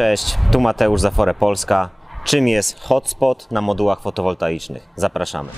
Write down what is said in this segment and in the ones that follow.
Cześć, tu Mateusz Zafore Polska. Czym jest hotspot na modułach fotowoltaicznych? Zapraszamy.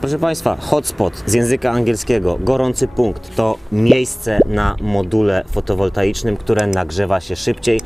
Proszę Państwa, hotspot z języka angielskiego, gorący punkt, to miejsce na module fotowoltaicznym, które nagrzewa się szybciej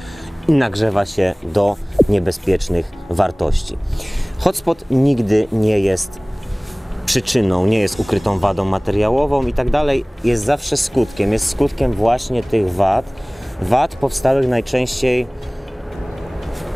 i nagrzewa się do niebezpiecznych wartości. Hotspot nigdy nie jest przyczyną, nie jest ukrytą wadą materiałową i tak dalej, jest zawsze skutkiem, jest skutkiem właśnie tych wad. Wad powstałych najczęściej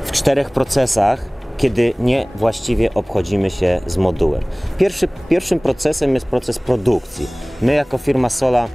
w czterech procesach, kiedy niewłaściwie obchodzimy się z modułem. Pierwszy, pierwszym procesem jest proces produkcji. My jako firma Sola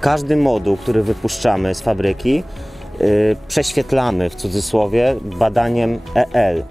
każdy moduł, który wypuszczamy z fabryki, yy, prześwietlamy w cudzysłowie badaniem EL,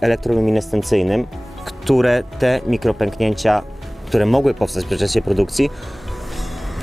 elektroluminescencyjnym, które te mikropęknięcia, które mogły powstać w procesie produkcji,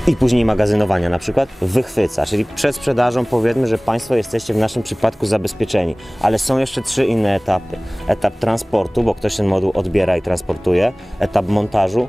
i później magazynowania na przykład wychwyca, czyli przed sprzedażą powiedzmy, że Państwo jesteście w naszym przypadku zabezpieczeni, ale są jeszcze trzy inne etapy. Etap transportu, bo ktoś ten moduł odbiera i transportuje, etap montażu,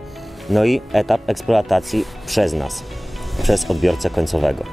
no i etap eksploatacji przez nas, przez odbiorcę końcowego.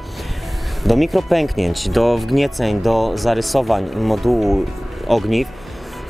Do mikropęknięć, do wgnieceń, do zarysowań modułu ogniw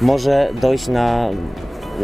może dojść na,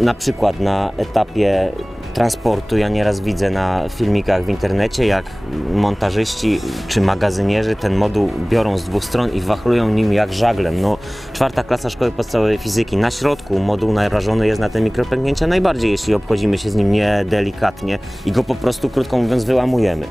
na przykład na etapie transportu. Ja nieraz widzę na filmikach w internecie, jak montażyści czy magazynierzy ten moduł biorą z dwóch stron i wachlują nim jak żaglem. No, czwarta klasa szkoły podstawowej fizyki. Na środku moduł narażony jest na te mikropęknięcia najbardziej, jeśli obchodzimy się z nim niedelikatnie i go po prostu, krótko mówiąc, wyłamujemy.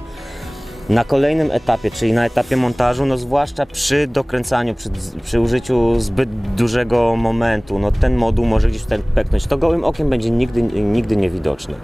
Na kolejnym etapie, czyli na etapie montażu, no zwłaszcza przy dokręcaniu, przy, przy użyciu zbyt dużego momentu, no ten moduł może gdzieś tutaj peknąć. To gołym okiem będzie nigdy, nigdy niewidoczny.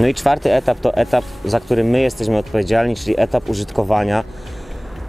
No i czwarty etap to etap, za który my jesteśmy odpowiedzialni, czyli etap użytkowania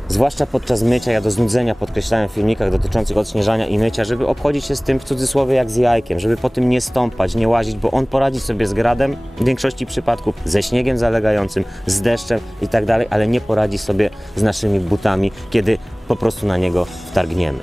zwłaszcza podczas mycia, ja do znudzenia podkreślałem w filmikach dotyczących odśnieżania i mycia, żeby obchodzić się z tym w cudzysłowie jak z jajkiem, żeby po tym nie stąpać, nie łazić, bo on poradzi sobie z gradem w większości przypadków, ze śniegiem zalegającym, z deszczem i tak dalej, ale nie poradzi sobie z naszymi butami, kiedy po prostu na niego wtargniemy.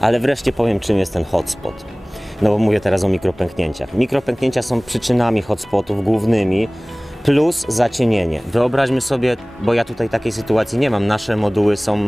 Ale wreszcie powiem, czym jest ten hotspot. No bo mówię teraz o mikropęknięciach. Mikropęknięcia są przyczynami hotspotów głównymi, plus zacienienie. Wyobraźmy sobie, bo ja tutaj takiej sytuacji nie mam, nasze moduły są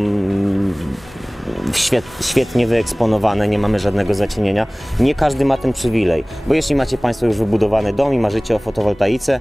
świet, świetnie wyeksponowane, nie mamy żadnego zacienienia. Nie każdy ma ten przywilej, bo jeśli macie Państwo już wybudowany dom i marzycie o fotowoltaice,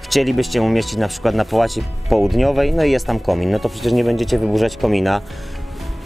chcielibyście umieścić na przykład na połaci południowej, no i jest tam komin, no to przecież nie będziecie wyburzać komina,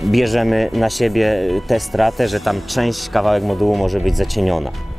bierzemy na siebie tę stratę, że tam część, kawałek modułu może być zacieniona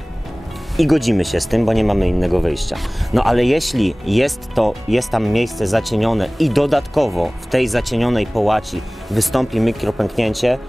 i godzimy się z tym, bo nie mamy innego wyjścia. No ale jeśli jest to, jest tam miejsce zacienione i dodatkowo w tej zacienionej połaci wystąpi mikropęknięcie,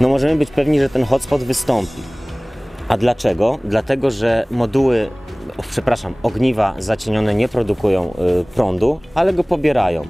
no możemy być pewni, że ten hotspot wystąpi. A dlaczego? Dlatego, że moduły, przepraszam, ogniwa zacienione nie produkują y, prądu, ale go pobierają.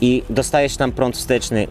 I dostaje się tam prąd wsteczny,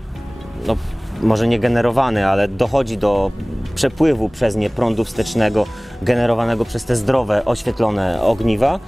no może nie generowany, ale dochodzi do przepływu przez nie prądu wstecznego generowanego przez te zdrowe, oświetlone ogniwa.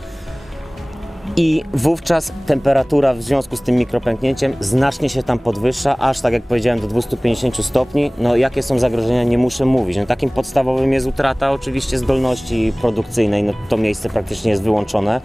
I wówczas temperatura w związku z tym mikropęknięciem znacznie się tam podwyższa, aż tak jak powiedziałem do 250 stopni. No jakie są zagrożenia, nie muszę mówić. No, takim podstawowym jest utrata oczywiście zdolności produkcyjnej, no, to miejsce praktycznie jest wyłączone.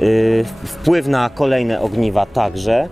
Yy, wpływ na kolejne ogniwa także.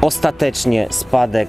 Ostatecznie spadek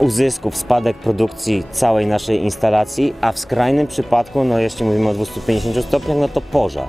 uzysków, spadek produkcji całej naszej instalacji, a w skrajnym przypadku, no jeśli mówimy o 250 stopniach, no to pożar.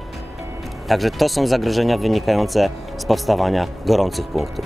Także to są zagrożenia wynikające z powstawania gorących punktów.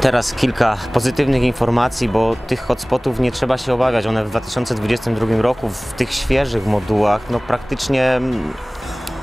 Teraz kilka pozytywnych informacji, bo tych hotspotów nie trzeba się obawiać. One w 2022 roku w tych świeżych modułach no praktycznie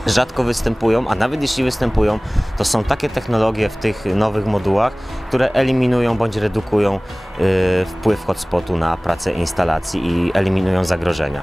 rzadko występują, a nawet jeśli występują, to są takie technologie w tych nowych modułach, które eliminują bądź redukują y, wpływ hotspotu na pracę instalacji i eliminują zagrożenia.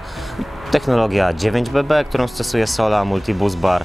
Technologia 9BB, którą stosuje Sola, Multibus Bar,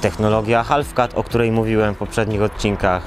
technologia HalfCat, o której mówiłem w poprzednich odcinkach,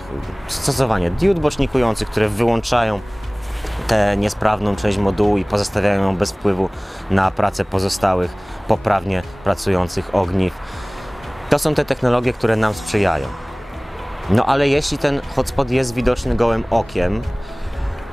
stosowanie diod bocznikujących, które wyłączają tę niesprawną część modułu i pozostawiają ją bez wpływu na pracę pozostałych poprawnie pracujących ogniw. To są te technologie, które nam sprzyjają. No ale jeśli ten hotspot jest widoczny gołym okiem,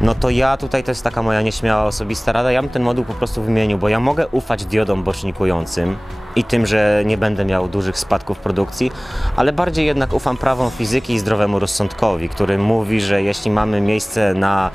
no to ja tutaj to jest taka moja nieśmiała osobista rada. Ja bym ten moduł po prostu wymienił, bo ja mogę ufać diodom bocznikującym i tym, że nie będę miał dużych spadków produkcji, ale bardziej jednak ufam prawom fizyki i zdrowemu rozsądkowi, który mówi, że jeśli mamy miejsce na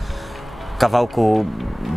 kawałku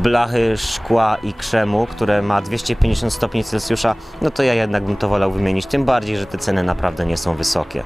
blachy, szkła i krzemu, które ma 250 stopni Celsjusza, no to ja jednak bym to wolał wymienić, tym bardziej, że te ceny naprawdę nie są wysokie.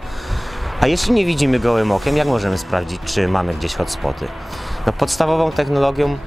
A jeśli nie widzimy gołym okiem, jak możemy sprawdzić, czy mamy gdzieś hotspoty? No, podstawową technologią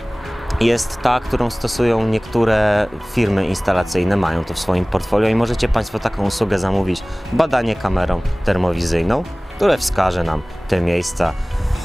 jest ta, którą stosują niektóre firmy instalacyjne, mają to w swoim portfolio i możecie Państwo taką usługę zamówić, badanie kamerą termowizyjną, które wskaże nam te miejsca,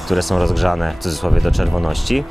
które są rozgrzane w cudzysłowie do czerwoności.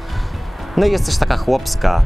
No i jest też taka chłopska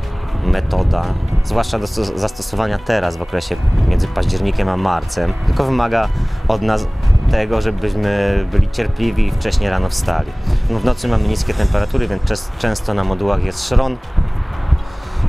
metoda, zwłaszcza do stos- zastosowania teraz w okresie między październikiem a marcem, tylko wymaga od nas tego, żebyśmy byli cierpliwi i wcześniej rano wstali. No w nocy mamy niskie temperatury, więc często na modułach jest szron.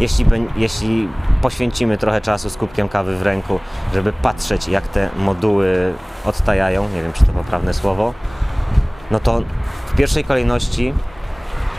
Jeśli, jeśli poświęcimy trochę czasu z kubkiem kawy w ręku, żeby patrzeć jak te moduły odtajają, nie wiem czy to poprawne słowo, no to w pierwszej kolejności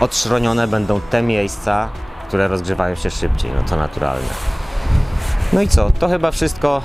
odszronione będą te miejsca, które rozgrzewają się szybciej, no to naturalne. No i co, to chyba wszystko.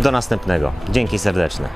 Do następnego. Dzięki serdeczne.